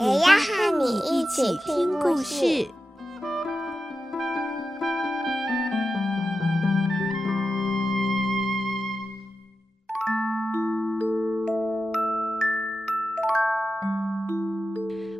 也要和你一起听故事。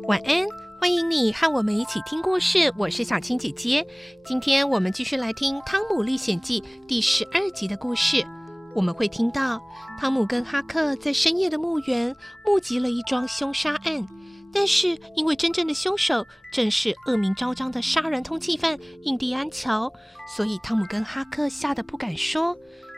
晚安，欢迎你和我们一起听故事。我是小青姐姐，今天我们继续来听《汤姆历险记》第十二集的故事。我们会听到汤姆跟哈克在深夜的墓园目击了一桩凶杀案。但是，因为真正的凶手正是恶名昭彰的杀人通缉犯印第安乔，所以汤姆跟哈克吓得不敢说，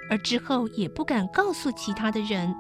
而之后也不敢告诉其他的人。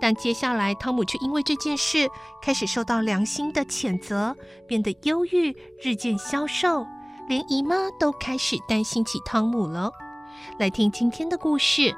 但接下来，汤姆却因为这件事开始受到良心的谴责，变得忧郁，日渐消瘦，连姨妈都开始担心起汤姆了。来听今天的故事。《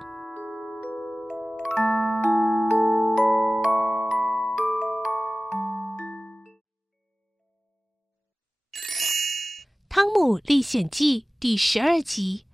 险记》第十二集：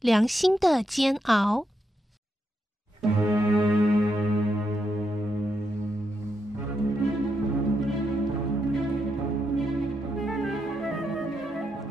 良心的煎熬。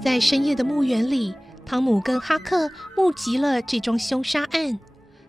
在深夜的墓园里，汤姆跟哈克目击了这桩凶杀案。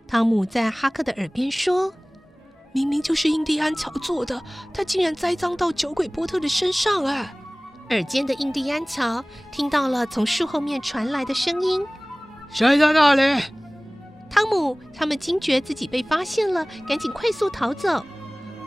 汤姆在哈克的耳边说：“明明就是印第安乔做的，他竟然栽赃到酒鬼波特的身上啊！”耳尖的印第安乔听到了从树后面传来的声音：“谁在那里？”汤姆他们惊觉自己被发现了，赶紧快速逃走。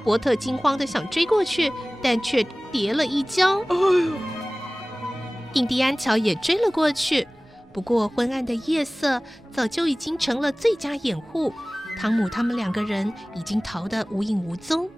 波特惊慌的想追过去，但却跌了一跤。哎呦！印第安乔也追了过去，不过昏暗的夜色早就已经成了最佳掩护。汤姆他们两个人已经逃得无影无踪。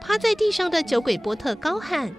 趴在地上的酒鬼波特高喊。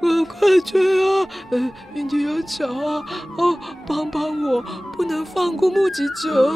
我快追啊！呃，印第安乔啊，哦，帮帮我，不能放过目击者。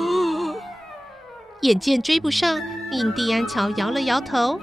眼见追不上，印第安乔摇了摇头。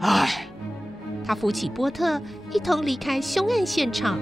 唉，他扶起波特，一同离开凶案现场。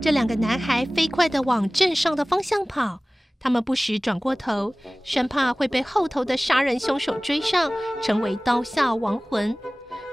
这两个男孩飞快的往镇上的方向跑，他们不时转过头，生怕会被后头的杀人凶手追上，成为刀下亡魂。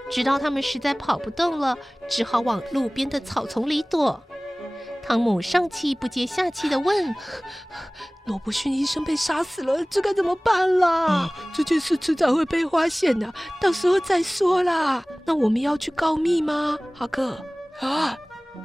直到他们实在跑不动了，只好往路边的草丛里躲。汤姆上气不接下气地问：“罗伯逊医生被杀死了，这该怎么办啦？啊，这件事迟早会被发现的，到时候再说啦。那我们要去告密吗，哈克？啊，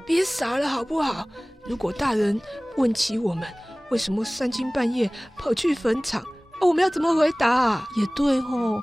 别傻了好不好？如果大人问起我们为什么三更半夜跑去坟场，我们要怎么回答？也对哦。”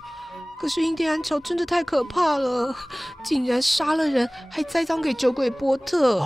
可是印第安乔真的太可怕了，竟然杀了人，还栽赃给酒鬼波特。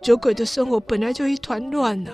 酒鬼的生活本来就一团乱呐，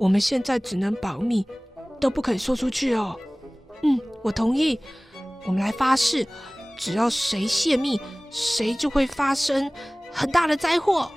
我们现在只能保密，都不肯说出去哦。嗯，我同意。我们来发誓，只要谁泄密，谁就会发生很大的灾祸。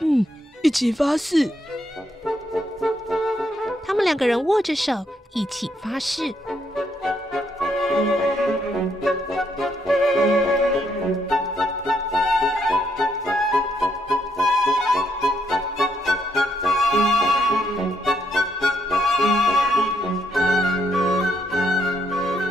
嗯，一起发誓。他们两个人握着手，一起发誓。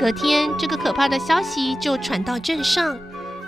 隔天，这个可怕的消息就传到镇上。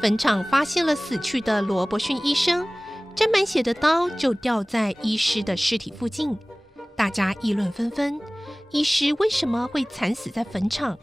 坟场发现了死去的罗伯逊医生，沾满血的刀就掉在医师的尸体附近。大家议论纷纷：医师为什么会惨死在坟场？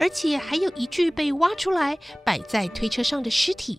而且还有一具被挖出来摆在推车上的尸体。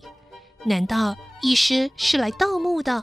难道医师是来盗墓的？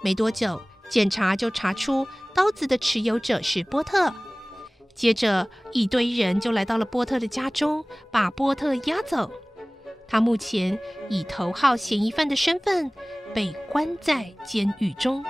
没多久，检查就查出刀子的持有者是波特。接着，一堆人就来到了波特的家中，把波特押走。他目前以头号嫌疑犯的身份被关在监狱中。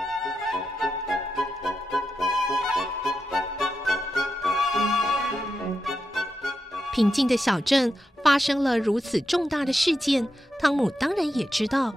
平静的小镇发生了如此重大的事件，汤姆当然也知道。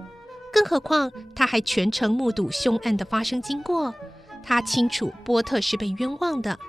更何况他还全程目睹凶案的发生经过，他清楚波特是被冤枉的。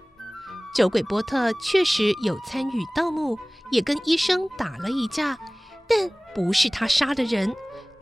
酒鬼波特确实有参与盗墓，也跟医生打了一架，但不是他杀的人。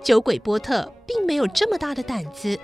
酒鬼波特并没有这么大的胆子。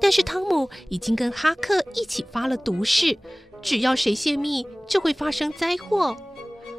但是汤姆已经跟哈克一起发了毒誓，只要谁泄密，就会发生灾祸。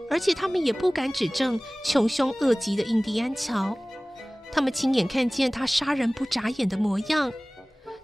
而且他们也不敢指证穷凶恶极的印第安乔。他们亲眼看见他杀人不眨眼的模样，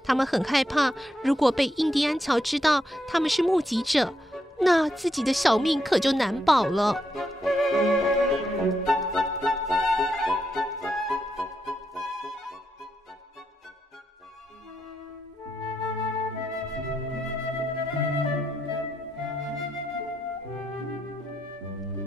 他们很害怕，如果被印第安乔知道他们是目击者，那自己的小命可就难保了。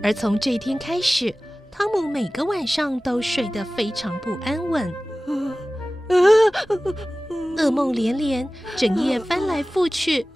而从这一天开始，汤姆每个晚上都睡得非常不安稳，噩梦连连，整夜翻来覆去。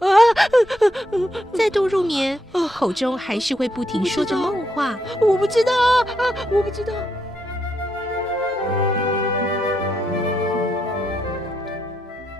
再度入眠，口中还是会不停说着梦话。我不知道，我不知道。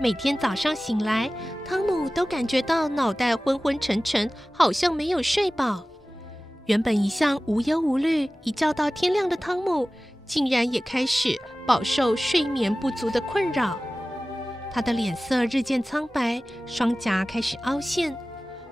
每天早上醒来，汤姆都感觉到脑袋昏昏沉沉，好像没有睡饱。原本一向无忧无虑、一觉到天亮的汤姆，竟然也开始饱受睡眠不足的困扰。他的脸色日渐苍白，双颊开始凹陷，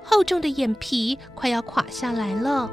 厚重的眼皮快要垮下来了。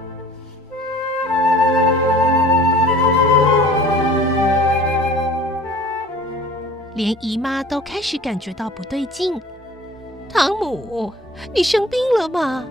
连姨妈都开始感觉到不对劲：“汤姆，你生病了吗？”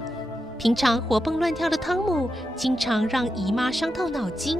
平常活蹦乱跳的汤姆，经常让姨妈伤透脑筋；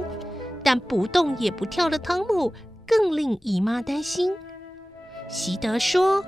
但不动也不跳的汤姆，更令姨妈担心。席德说：“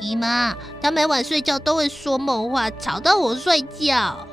姨妈，他每晚睡觉都会说梦话，吵到我睡觉。”“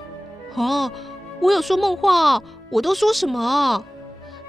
哦，我有说梦话，我都说什么？”“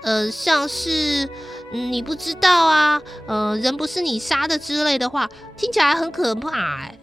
呃，像是……你不知道啊，呃，人不是你杀的之类的话，听起来很可怕。”哎，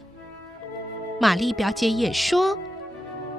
玛丽表姐也说。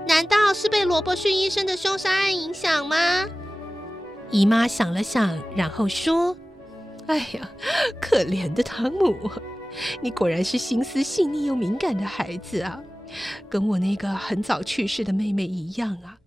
难道是被罗伯逊医生的凶杀案影响吗？姨妈想了想，然后说：“哎呀，可怜的汤姆，你果然是心思细腻又敏感的孩子啊，跟我那个很早去世的妹妹一样啊。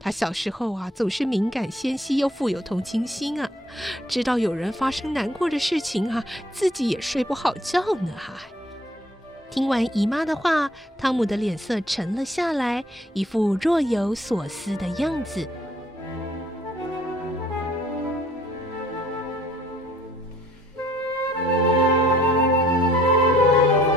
她小时候啊，总是敏感纤细又富有同情心啊，知道有人发生难过的事情啊，自己也睡不好觉呢，还。”听完姨妈的话，汤姆的脸色沉了下来，一副若有所思的样子。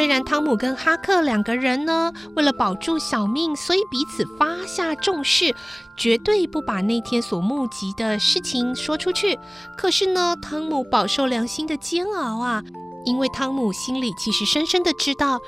虽然汤姆跟哈克两个人呢，为了保住小命，所以彼此发下重誓，绝对不把那天所目击的事情说出去。可是呢，汤姆饱受良心的煎熬啊，因为汤姆心里其实深深的知道，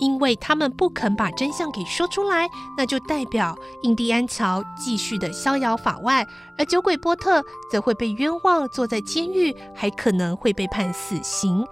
因为他们不肯把真相给说出来，那就代表印第安乔继续的逍遥法外，而酒鬼波特则会被冤枉，坐在监狱，还可能会被判死刑。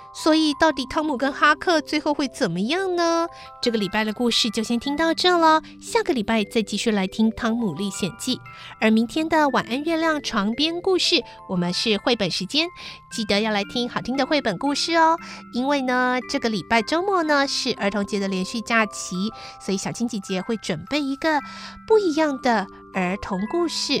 所以，到底汤姆跟哈克最后会怎么样呢？这个礼拜的故事就先听到这了，下个礼拜再继续来听《汤姆历险记》。而明天的晚安月亮床边故事，我们是绘本时间，记得要来听好听的绘本故事哦。因为呢，这个礼拜周末呢是儿童节的连续假期，所以小青姐姐会准备一个不一样的儿童故事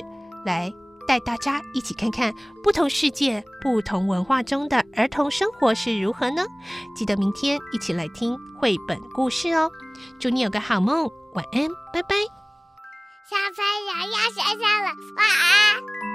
来。带大家一起看看不同世界、不同文化中的儿童生活是如何呢？记得明天一起来听绘本故事哦！祝你有个好梦，晚安，拜拜。小朋友要睡觉了，晚安。